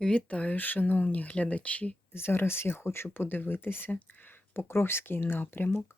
Вітаю, шановні глядачі. Зараз я хочу подивитися Покровський напрямок.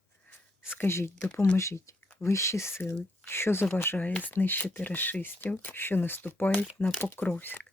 Скажіть, допоможіть вищі сили, що заважає знищити рашистів, що наступають на Покровськ.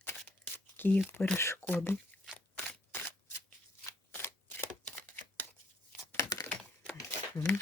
Які є перешкоди? Мгм,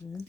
мгм.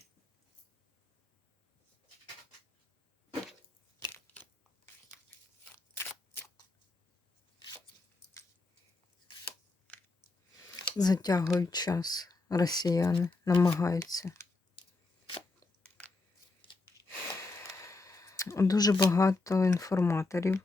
Затягують час росіяни, намагаються. Дуже багато інформаторів.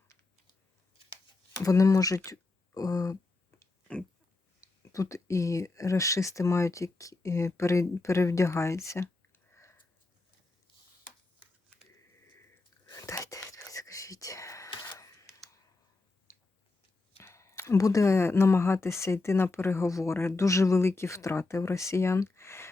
Вони можуть е, тут і расисти мають які е, перевдягаються. Дайте скажіть. Буде намагатися йти на переговори. Дуже великі втрати в росіян.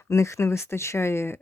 В них не вистачає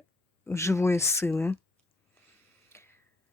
живої сили.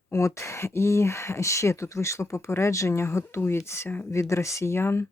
От, і ще тут вийшло попередження, готується від росіян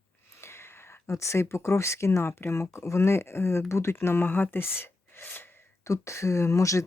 цей Покровський напрямок. Вони е, будуть намагатись тут, е, може,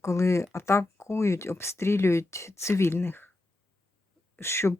коли атакують, обстрілюють цивільних, щоб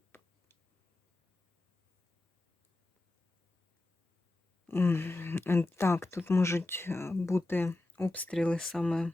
Так, тут можуть е, бути обстріли саме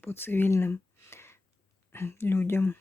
по цивільним людям.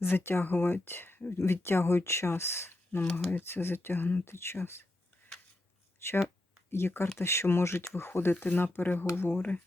Затягують, відтягують час, намагаються затягнути час. Хоча є карта, що можуть виходити на переговори.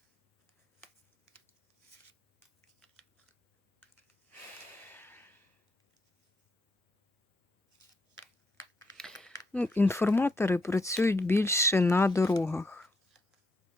Інформатори працюють більше на дорогах.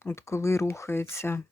От коли рухається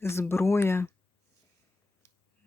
зброя,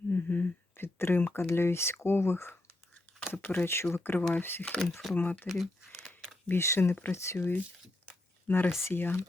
угу. підтримка для військових. Заперечу, викриваю всіх інформаторів. Більше не працюють на росіян.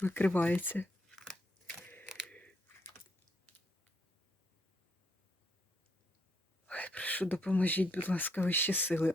Викривається. Ой, прошу, допоможіть, будь ласка, вищі сили.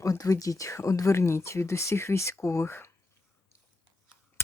Одведіть, одверніть від усіх військових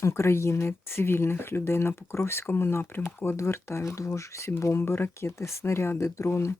України, цивільних людей на Покровському напрямку. Одвертаю, одвожу всі бомби, ракети, снаряди, дрони,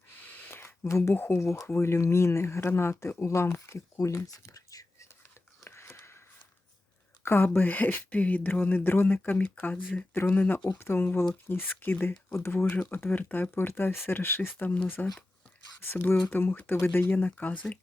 вибухову хвилю, міни, гранати, уламки, кулі. Каби, FPV, дрони, дрони камікадзе, дрони на оптовому волокні, скиди, одвожу, одвертаю, повертаю все рашистам назад. Особливо тому, хто видає накази.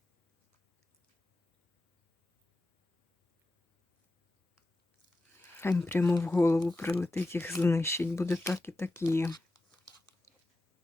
Хай прямо в голову прилетить, їх знищить. Буде так і так є.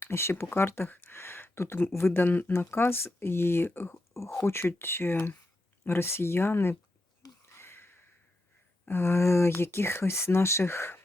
І ще по картах тут видан наказ, і хочуть е, росіяни е, якихось наших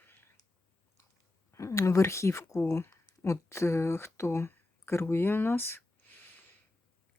верхівку, от е, хто керує у нас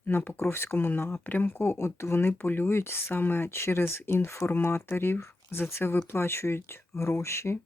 на Покровському напрямку. От вони полюють саме через інформаторів, за це виплачують гроші.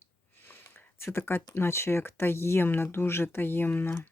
Це така, наче як таємна, дуже таємна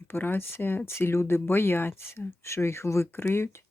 операція. Ці люди бояться, що їх викриють.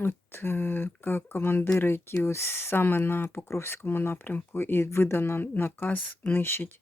От е, командири, які ось саме на Покровському напрямку і видано наказ нищить,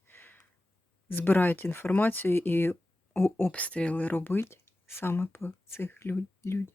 збирають інформацію і обстріли робить саме по цих людях.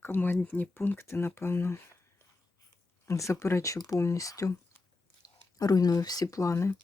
Командні пункти, напевно, заперечу повністю, руйную всі плани.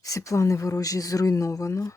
Всі плани ворожі зруйновано.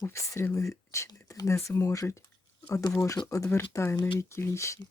Обстріли чинити не зможуть. Одвожу, одвертаю на вічні.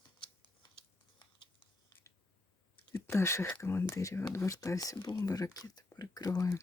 Від наших командирів одвертаюся, бомби, ракети перекриваю.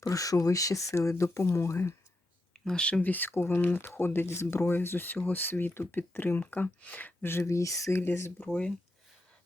Прошу вищі сили допомоги. Нашим військовим надходить зброя з усього світу, підтримка в живій силі зброї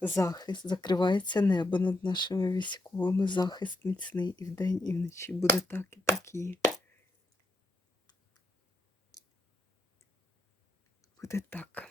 захист, закривається небо над нашими військовими, захист міцний і вдень, і вночі. Буде так і так і є. буде так.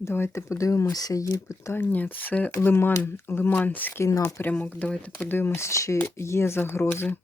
Давайте подивимося, є питання. Це Лиман, Лиманський напрямок. Давайте подивимося, чи є загрози.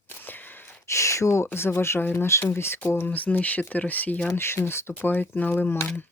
Що заважає нашим військовим знищити росіян, що наступають на Лиман?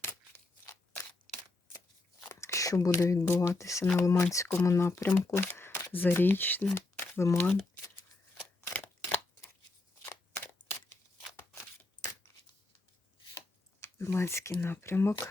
Що буде відбуватися на Лиманському напрямку? Зарічне, Лиман. Лиманський напрямок.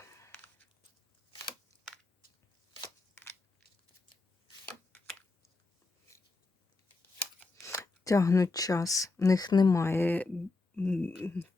Тягнуть час. В них немає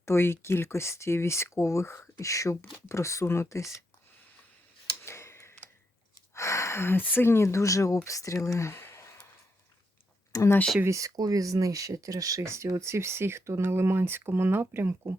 тої кількості військових, щоб просунутись. Сильні дуже обстріли. Наші військові знищать рашистів. Оці всі, хто на Лиманському напрямку,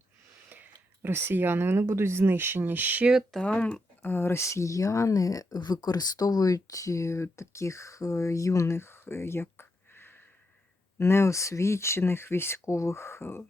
росіяни, вони будуть знищені. Ще там е, росіяни використовують е, таких е, юних, як неосвічених військових. е,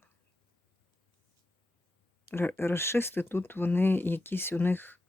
ра- Рашисти тут вони якісь у них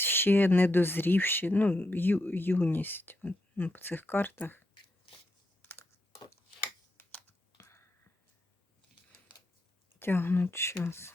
ще недозрівші, ну, ю, юність ну, по цих картах. Тягнуть час.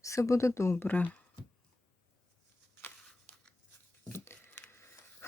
Все буде добре.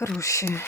Хороші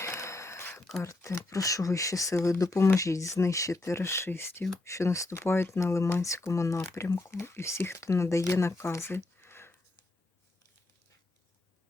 карти. Прошу вищі сили, допоможіть знищити расистів, що наступають на Лиманському напрямку, і всіх, хто надає накази.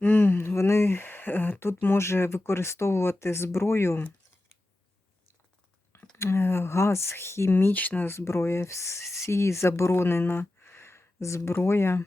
Вони е, тут може використовувати зброю, е, газ, хімічна зброя, всі заборонена зброя.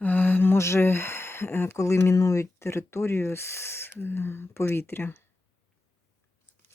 Е, Може, е, коли мінують територію з е, повітря.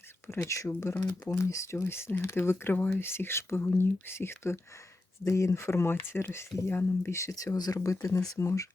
Заперечую, обираю повністю ось негатив. Викриваю всіх шпигунів, всіх, хто здає інформацію росіянам. Більше цього зробити не зможе.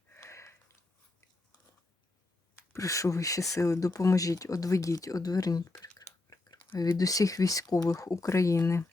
Прошу вищі сили, допоможіть, одведіть, одверніть, прикриваю. Від усіх військових України,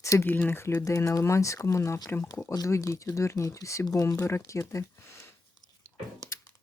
цивільних людей на Лиманському напрямку. Одведіть, одверніть усі бомби, ракети,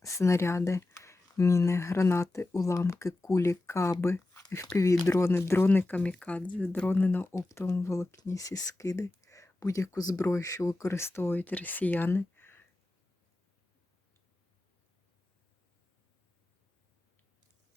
снаряди, міни, гранати, уламки, кулі, каби, FPV, дрони, дрони камікадзе, дрони на оптовому волокні, сіскиди, будь-яку зброю, що використовують росіяни.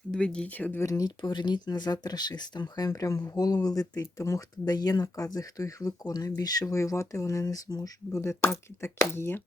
Відведіть, одверніть, поверніть назад рашистам. Хай їм прямо в голови летить. Тому хто дає накази, хто їх виконує. Більше воювати вони не зможуть. Буде так і так і є.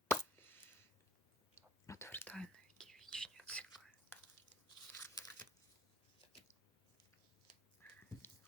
Отвертаю на які вічні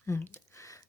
цікаві.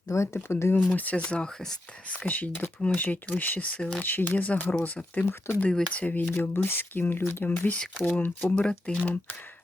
Давайте подивимося захист. Скажіть, допоможіть вищі сили, чи є загроза тим, хто дивиться відео, близьким людям, військовим, побратимам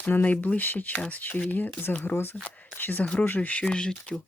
на найближчий час, чи є загроза, чи загрожує щось життю.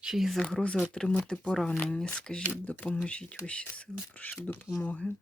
Чи є загроза отримати поранення? Скажіть, допоможіть вищі сили, прошу допомоги.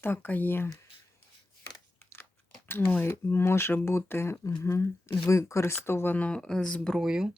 Атака є. Ой, може бути угу. використовано е, зброю.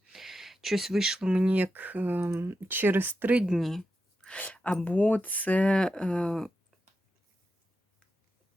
Щось вийшло мені як е, через три дні, або це е,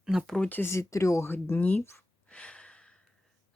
на протязі трьох днів,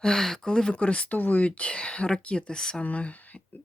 е, коли використовують ракети саме.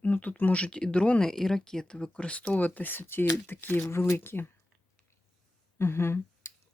Ну, тут можуть і дрони, і ракети використовуватися ці такі великі. Угу.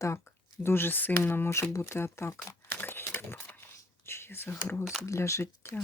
Так, дуже сильна може бути атака. Чи є загроза для життя?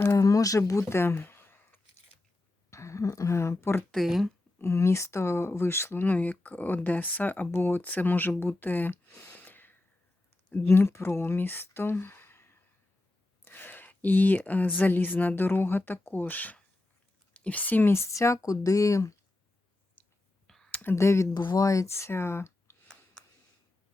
Е, може бути е, порти, місто вийшло, ну, як Одеса, або це може бути Дніпро місто. І е, залізна дорога також. І всі місця, куди де відбувається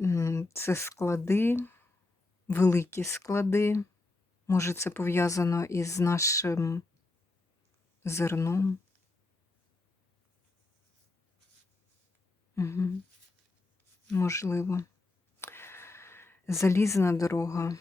М, Це склади, великі склади. Може, це пов'язано із нашим зерном. Угу. Можливо. Залізна дорога.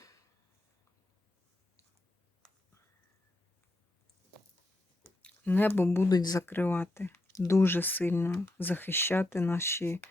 Небо будуть закривати дуже сильно, захищати наші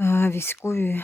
е, військові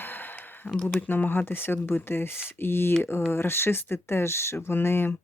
будуть намагатися відбитись. І е, расисти теж вони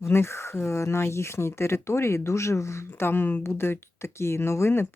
в них е, на їхній території дуже там будуть такі новини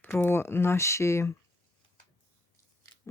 про наші,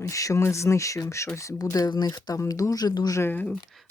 що ми знищуємо щось. Буде в них там дуже-дуже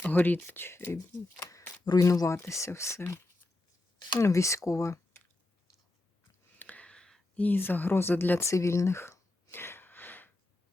горіть, руйнуватися все. Ну, військова. І загроза для цивільних.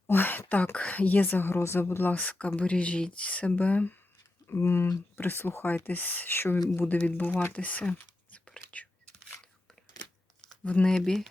Ой, так, є загроза, будь ласка, бережіть себе. Прислухайтесь, що буде відбуватися. В небі.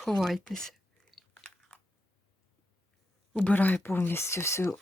Ховайтеся. Убираю повністю всю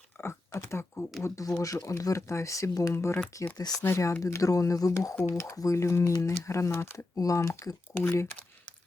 атаку, одвожу, одвертаю всі бомби, ракети, снаряди, дрони, вибухову хвилю, міни, гранати, уламки, кулі,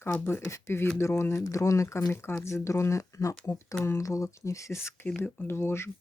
каби, FPV дрони, дрони камікадзе, дрони на оптовому волокні, всі скиди одвожу.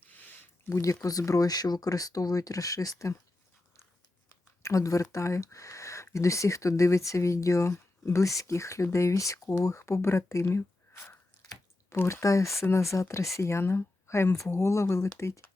Будь-яку зброю, що використовують расисти. Одвертаю від усіх, хто дивиться відео, близьких людей, військових, побратимів. Повертаю все назад росіянам. Хай їм в голови летить.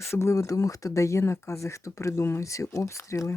Особливо тому, хто дає накази, хто придумує ці обстріли.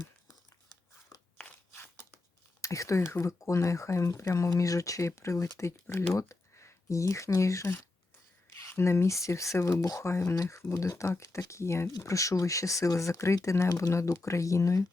І хто їх виконує, хай їм прямо між очей прилетить прильот. Їхній же. На місці все вибухає в них. Буде так і так є. Прошу вище сили, закрити небо над Україною,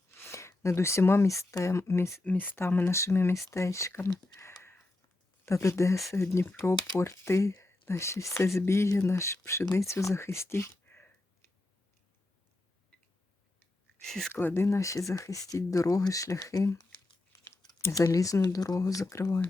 над усіма містем, міс- містами, нашими містечками. Над Одесою, Дніпро, порти, наші все збіжжя, нашу пшеницю захистіть. Всі склади наші захистіть, дороги, шляхи. Залізну дорогу закриваю.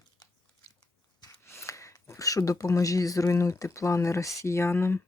Прошу, допоможіть, зруйнуйте плани росіянам.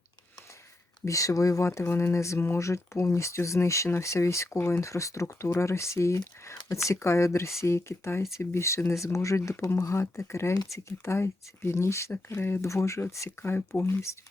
Більше воювати вони не зможуть. Повністю знищена вся військова інфраструктура Росії. Оцікаю від Росії китайці більше не зможуть допомагати. Корейці, китайці, Північна Корея, двожу відсікаю повністю.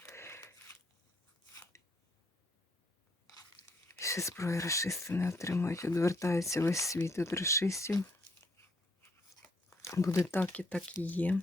Ще зброї расисти не отримають. Відвертається весь світ від расистів. Буде так і так і є.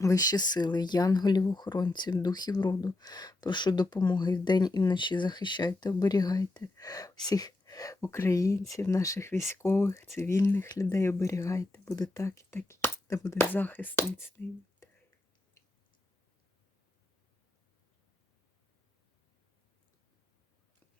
Вищі сили, янголів, охоронців, духів роду. Прошу допомоги вдень і вночі захищайте, оберігайте всіх українців, наших військових, цивільних людей оберігайте. Буде так і так, і та буде захист міцний.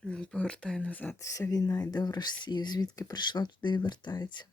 М, Повертай назад. Вся війна йде в Росію. Звідки прийшла, туди і вертається.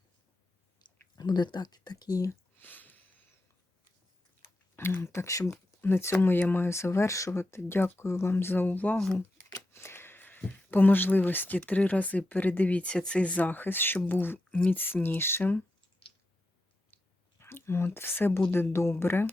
Буде так і так і є. Так що на цьому я маю завершувати. Дякую вам за увагу. По можливості три рази передивіться цей захист, щоб був міцнішим. От, все буде добре.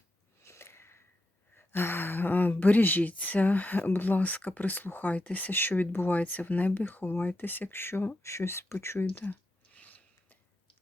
Е, Бережіться, будь ласка, прислухайтеся, що відбувається в небі, ховайтеся, якщо щось почуєте.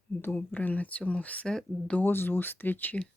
Добре, на цьому все. До зустрічі.